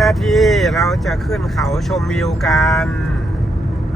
นาทีเราจะขึ้นเขาชมวิวกัน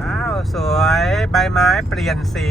อ้าว สวยใบไม้เปลี่ยนสี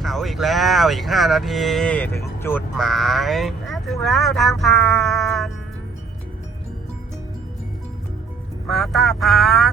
เขาอีกแล้วอีก 5 นาทีถึงจุดหมายถึงแล้วทางผ่าน มาต้าพาร์ค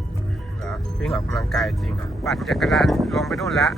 เหรอวิ่งออกกำลังกายจริงหรอปั่นจักรยานลงไปนู่นแล้ว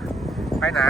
ไปไหน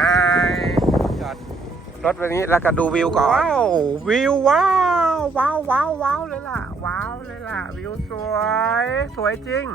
รถวันนี้แล้วก็ดูวิวก่อน ว้าววิวว้าวว้าวว้าวว้าวเลยล่ะ ว้าวเลยล่ะ วิวสวย สวยจริง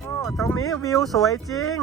โอ้ตรงนี้วิวสวยจริง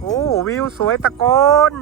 โอ้วิวสวยตะโกน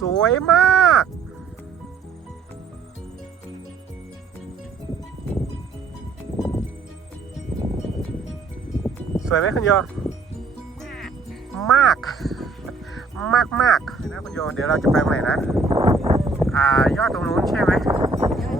สวยมาก สวยไหมคุณโยมาก มากมากนะคุณโยเดี๋ยวเราจะไปตรงไหนนะอ่ายอดตรงนู้นใช่ไหมโอ้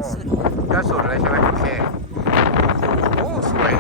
ยอดสุดเลยใช่ไหมโอเคโอ้โหสวย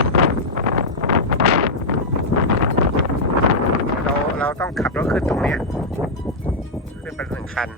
เราเราต้องขับรถขึ้นตรงเนี้ยขึ้นไปหนึ่งคัน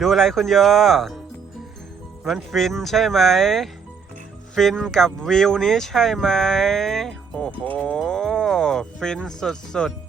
ดูอะไรคุณโยมันฟินใช่ไหม ฟินกับวิวนี้ใช่ไหมโอ้โห ฟินสุดๆ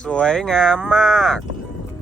สวยงามมาก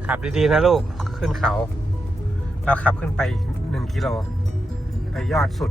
ขับดีๆนะลูก ขึ้นเขา เราขับขึ้นไปหนึ่งกิโล ไปยอดสุด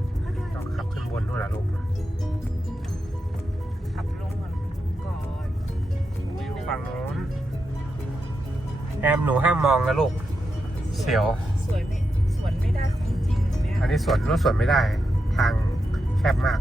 ต้องขับขึ้นบนนู่นนะลูก ขับลงก่อนก่อนวิวฝั่งนู้นแอมหนูห้ามมองนะลูก เสียว สวยไม่สวนไม่ได้ของจริงเนี่ย อันนี้สวนรถสวนไม่ได้ ทางแคบมาก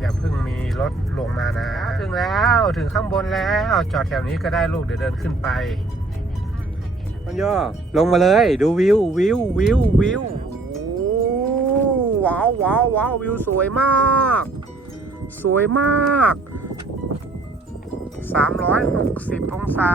อย่าเพิ่งมีรถลงมานะ ถึงแล้วถึงข้างบนแล้ว จอดแถวนี้ก็ได้ลูกเดี๋ยวเดินขึ้นไปมันย่อลงมาเลยดูวิววิววิววิวว้าวว้าวว้าววิวสวยมาก สวยมาก360องศา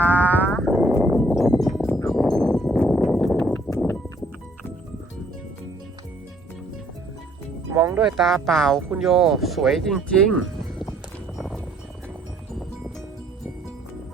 มองด้วยตาเปล่าคุณโยสวยจริง ๆ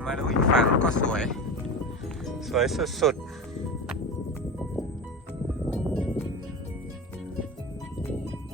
มาดูอีกฝั่งก็สวย สวยสุด ๆ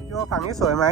โยฝั่งนี้สวยไหม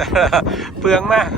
เลยเปลืองมาก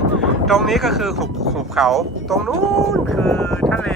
ตรงนี้ก็คือหุบหุบเขา ตรงนู้นคือทะเล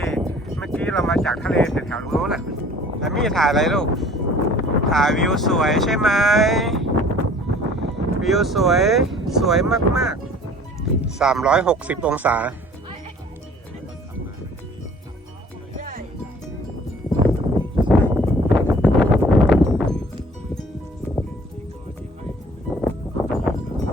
เมื่อกี้เรามาจากทะเลแถวๆตรงนู้นแหละแล้วมี่ถ่ายอะไรลูก ถ่ายวิวสวยใช่ไหม วิวสวยสวยมากๆ 360 องศา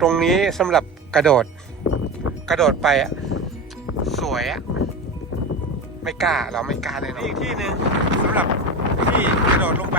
ตรงนี้สำหรับกระโดด กระโดดไปอะสวยอะไม่กล้าเราไม่กล้าเลยเนาะ อีกที่หนึ่งสำหรับที่กระโดดลงไป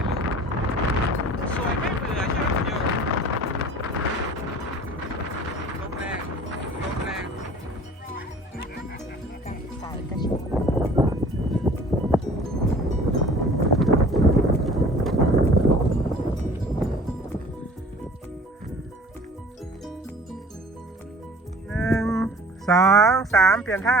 สองสามเปลี่ยนท่า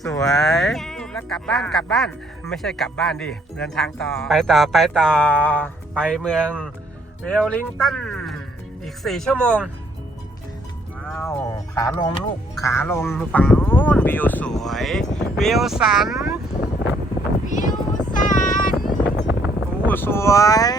เสวยแล้วกลับบ้านกลับบ้าน ไม่ใช่กลับบ้านดิ เดินทางต่อ ไปต่อไปต่อ ไปเมืองเวลลิงตัน อีกสี่ชั่วโมงว้าวขาลงลูกขาลงฝั่งนู้นวิวสวยวิวสันวิวสันโอ้สวย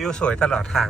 วิวสวยตลอดทาง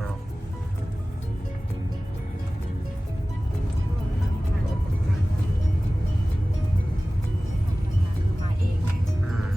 มาเองไงอืม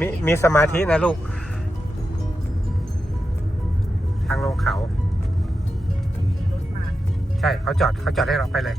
มีมีสมาธินะลูก ทางลงเขารถมาใช่เขาจอดเขาจอดให้เราไปเลย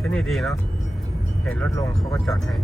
ที่นี่ดีเนาะเห็นรถลงเขาก็จอดให้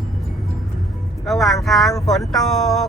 ระหว่างทางฝนตก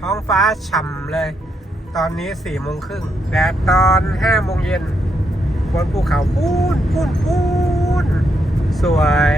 ท้องฟ้าฉ่ำเลย ตอนนี้สี่โมงครึ่งแดดตอนห้าโมงเย็นบนภูเขาปูนปูนปูนสวย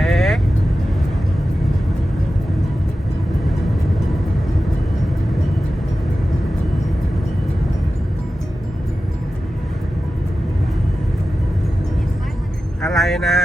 อะไรนะ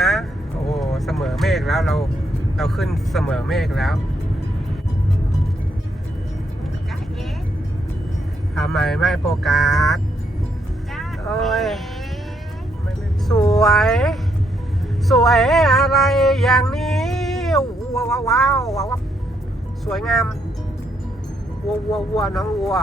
โอ้โห เสมอเมฆแล้วเราเราขึ้นเสมอเมฆแล้ว มไม่โฟกัสจ้าโอ้ยเอ๊ะไม่ไม่สวย สวยอะไรอย่างนี้ว้าวว้าวว้าวว้าวสวยงามวัววัววัวน้องวัว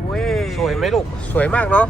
โอ้ยสวยไหมลูก สวยมากเนาะ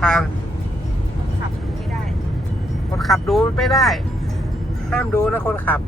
ทางขับไม่ได้ คนขับดูไม่ได้ ห้ามดูนะคนขับ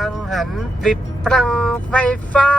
กังหันติดพลังไฟฟ้า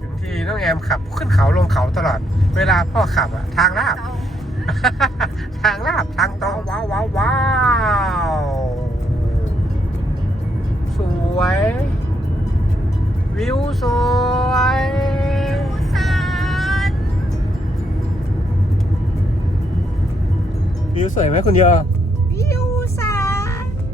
ถึงที่น้องแอมขับขึ้นเขาลงเขาตลอด เวลาพ่อขับอะทางลาบเอาทางลาบทางตรงว้าวว้าวว้าวสวย วิวสว สวยไหมคุณโยวิ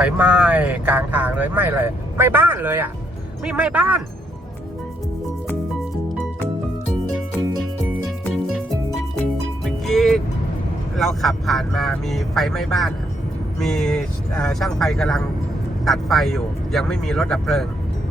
ไฟไหม้กลางทางเลยไหม้เลยไหม้บ้านเลยอะมีไหม้บ้านเมื่อกี้เราขับผ่านมามีไฟไหม้บ้าน มีช่างไฟกำลังตัดไฟอยู่ ยังไม่มีรถดับเพลิง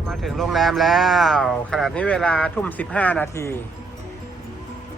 มาถึงโรงแรมแล้ว ขณะนี้เวลาทุ่ม 15 นาที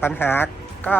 ปัญหาก็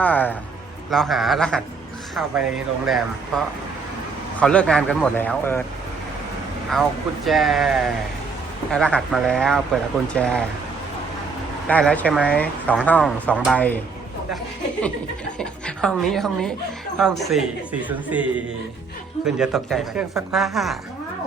เราหารหัสเข้าไปในโรงแรม เพราะเขาเลิกงานกันหมดแล้ว เปิด เอากุญแจได้รหัสมาแล้ว เปิดเอากุญแจ ได้แล้วใช่ไหมสองห้องสองใบได้ห้องนี้ห้องนี้ห้องสี่สี่ศูนย์สี่คุณจะตกใจไหมเครื่องซักผ้าว้าว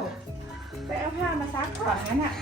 ไปเอาผ้ามาซักก่อนงั้นอะ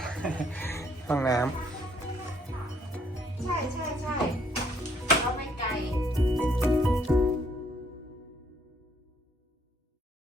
ห้องน้ใช่ใช่ใช่ำ